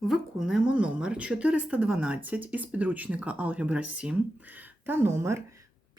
Виконуємо номер 412 із підручника Алгебра 7 та номер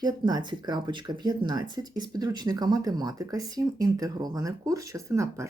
15.15 із підручника Математика 7. Інтегрований курс, частина 1.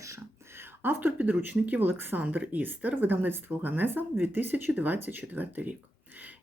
Автор підручників Олександр Істер, видавництво Ганеза 2024 рік.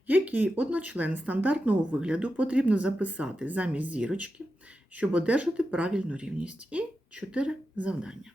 Який одночлен стандартного вигляду потрібно записати замість зірочки, щоб одержати правильну рівність. І 4 завдання.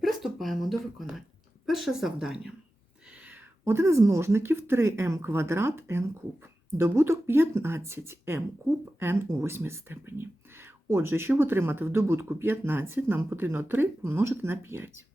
Приступаємо до виконання. Перше завдання. Один з множників 3m квадрат n куб. Добуток 15m куб n у восьмій степені. Отже, щоб отримати в добутку 15, нам потрібно 3 помножити на 5.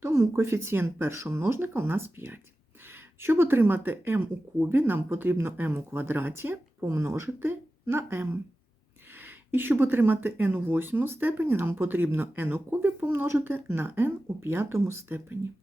Тому коефіцієнт першого множника у нас 5. Щоб отримати m у кубі, нам потрібно m у квадраті помножити на m. І щоб отримати n у восьмому степені, нам потрібно n у кубі помножити на n у п'ятому степені.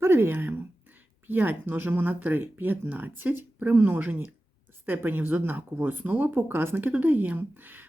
Перевіряємо. 5 множимо на 3 – 15. При множенні степенів з однаковою основою показники додаємо.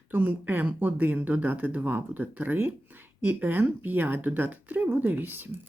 Тому m1 додати 2 буде 3, і n5 додати 3 буде 8.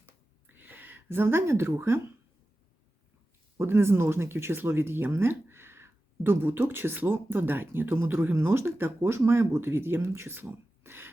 Завдання друге. Один із множників число від'ємне, добуток число додатнє. Тому другий множник також має бути від'ємним числом.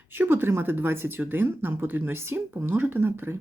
Щоб отримати 21, нам потрібно 7 помножити на 3.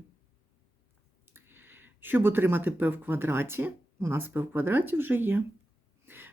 Щоб отримати p в квадраті, у нас p в квадраті вже є.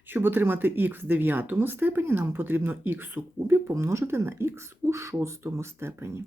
Щоб отримати х в дев'ятому степені, нам потрібно х у кубі помножити на х у шостому степені.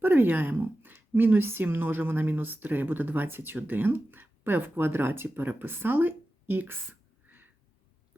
Перевіряємо. Мінус 7 множимо на мінус 3 буде 21. p в квадраті переписали, х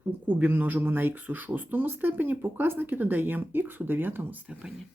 у кубі множимо на х у шостому степені, показники додаємо х у дев'ятому степені.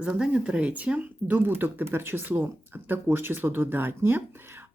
Завдання третє. Добуток тепер число, також число додатнє,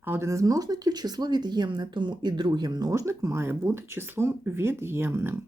а один із множників число від'ємне, тому і другий множник має бути числом від'ємним.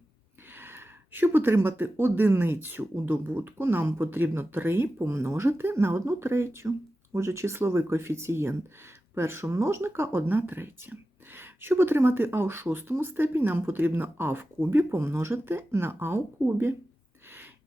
Щоб отримати одиницю у добутку, нам потрібно 3 помножити на 1 третю. Отже, числовий коефіцієнт першого множника 1 третя. Щоб отримати а у шостому степені, нам потрібно а в кубі помножити на а у кубі.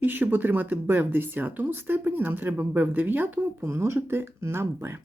І щоб отримати b в 10 степені, нам треба b в 9 помножити на b.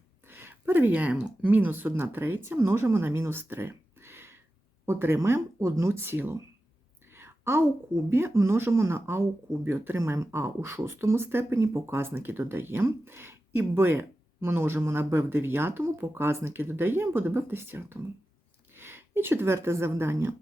Перевіряємо. Мінус 1 третя множимо на мінус 3. Отримаємо 1 цілу. А у кубі множимо на а у кубі. Отримаємо а у шостому степені, показники додаємо. І b множимо на b в 9, показники додаємо, буде b в 10. І четверте завдання.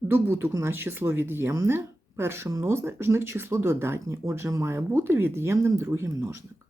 Добуток у нас число від'ємне. Перший множник число додатнє, отже, має бути від'ємним другий множник.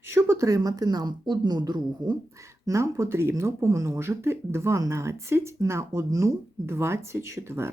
Щоб отримати нам одну другу, нам потрібно помножити 12 на 1 24.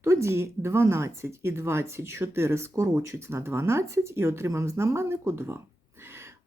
Тоді 12 і 24 скорочуються на 12 і отримаємо знаменнику 2.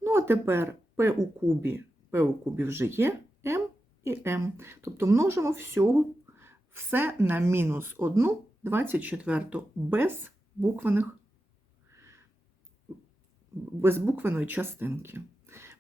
Ну, а тепер p у кубі, p у кубі вже є, m і m. Тобто множимо всього, все на мінус 1 24 без буквених, без буквеної частинки.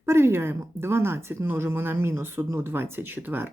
Перевіряємо, 12 множимо на мінус 1 24,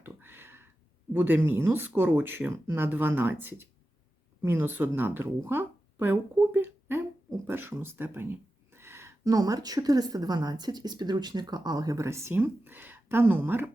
буде мінус, скорочуємо на 12, мінус 1 друга, p у кубі, m у першому степені. Номер 412 із підручника Алгебра 7 та номер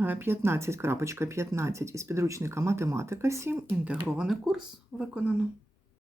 15.15 із підручника Математика 7. Інтегрований курс виконано.